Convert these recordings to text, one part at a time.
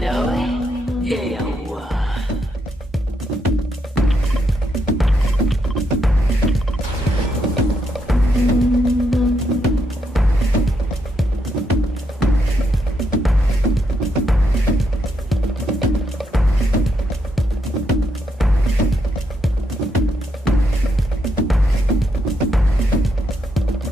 Hello, Ewa.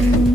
Mm-hmm.